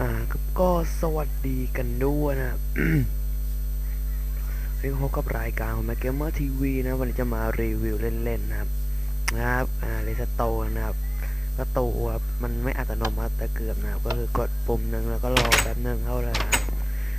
อ่าครับก็สวัสดีกันด้วยนะครับวันนี้พบกับรายการของ m a g a m e r TV นะ วันนี้จะมารีวิวเล่นๆนะครับนะครับอ่าเลสโตนะครับประตูครับมันไม่อัตโนมัติแต่เกือบนะครับก็คือกดปุ่มหนึ่งแล้วก็รอแป๊บหนึ่งเข้าเลยนะ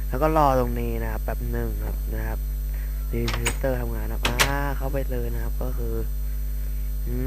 แล้วก็รอตรงนี้นะครับแป๊บหนึ่งครับนะครับดีพิวเตอร์ทำงานนะครับอ่าเข้าไปเลยนะครับ ก็คืออื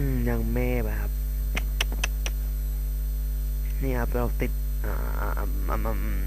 มยังเมฆอะครับนี่ครับเราติด อ่าอ่าอ่าอ่าอ่าอืม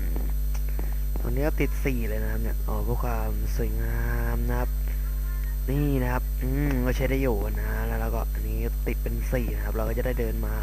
ตอนนี้ก็ติดสี่เลยนะครับเนี่ยอ๋อเพื่อความสวยงามนะครับ นี่นะครับ อืมก็ใช้ได้อยู่นะแล้วเราก็อันนี้ติดเป็นสี่นะครับ เราก็จะได้เดินมา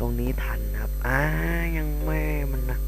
ตรงนี้ทันนะครับอ่ายังไม่มันนะ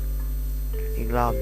อีกรอบ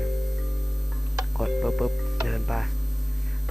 กดปุ๊บปุ๊บเดินไป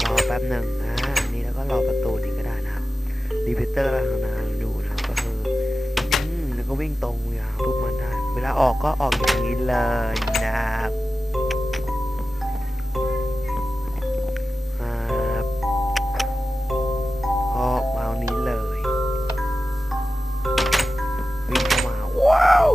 รอแป๊บหนึ่งอ่าอันนี้แล้วก็รอประตูนี้ก็ได้นะครับรีพิเตอร์เราทางนั้นดูนะครับก็คืออืมแล้วก็วิ่งตรงยาวปุ๊บมันได้ เวลาออกก็ออกอย่างนี้เลยนะครับครับออกมาตรงนี้เลย วิ่งเข้ามา ว้าว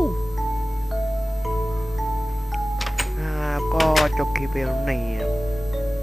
ครับก็จบคลิปไปแล้วนี่ย